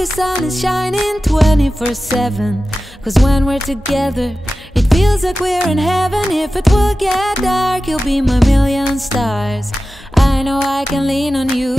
the sun is shining 24 7. Cause when we're together, it feels like we're in heaven. If it will get dark, you'll be my million stars. I know I can lean on you.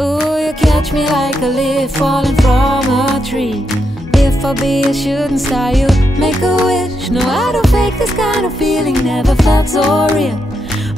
Ooh, you catch me like a leaf falling from a tree. If I be a shooting star, you make a wish. No, I don't fake this kind of feeling, never felt so real.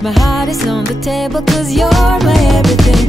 My heart is on the table, cause you're my everything.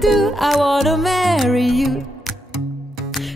Do. I wanna marry you.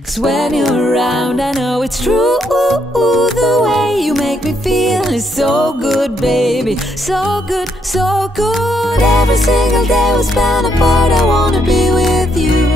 Cause when you're around, I know it's true. The way you make me feel is so good, baby. So good, so good. Every single day we spend apart, I wanna be with you.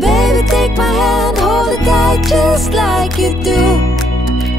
Baby, take my hand, hold it tight just like you do.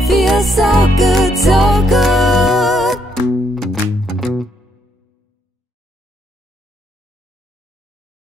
Feels so good.